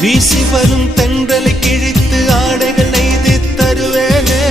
வீசி வரும் தென்றலை கிழித்து ஆடைகள் நெய்து தருவேனே.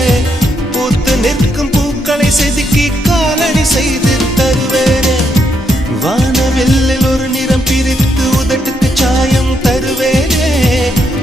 பூத்து நிற்கும் பூக்களை செதுக்கி காலடி செய்து தருவேனே. வானவில்லில் ஒரு நிறம் பிரித்து உதட்டுக்கு சாயம் தருவேனே.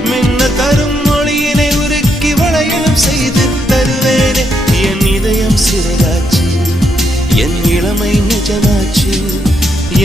மின்ன தரும் மொழியினை உருக்கி வளையலும் செய்து தருவேனே. என் இதயம் சிறகாச்சு என் இளமை நிஜமாச்சு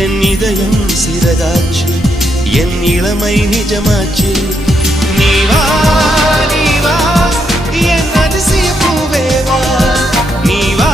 என் இதயம் சிறகாச்சு. என் இளமை நிஜமாச்சு. நீ வா நீ வா என் அதிசய பூவே வா. நீ வா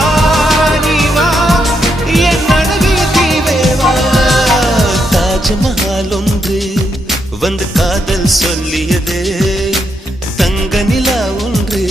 நீ வா என் அழகிய தீவே வா. தாஜ்மஹால் ஒன்று வந்து காதல் சொல்லியது. தங்க நிலா ஒன்று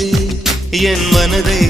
என் மனதை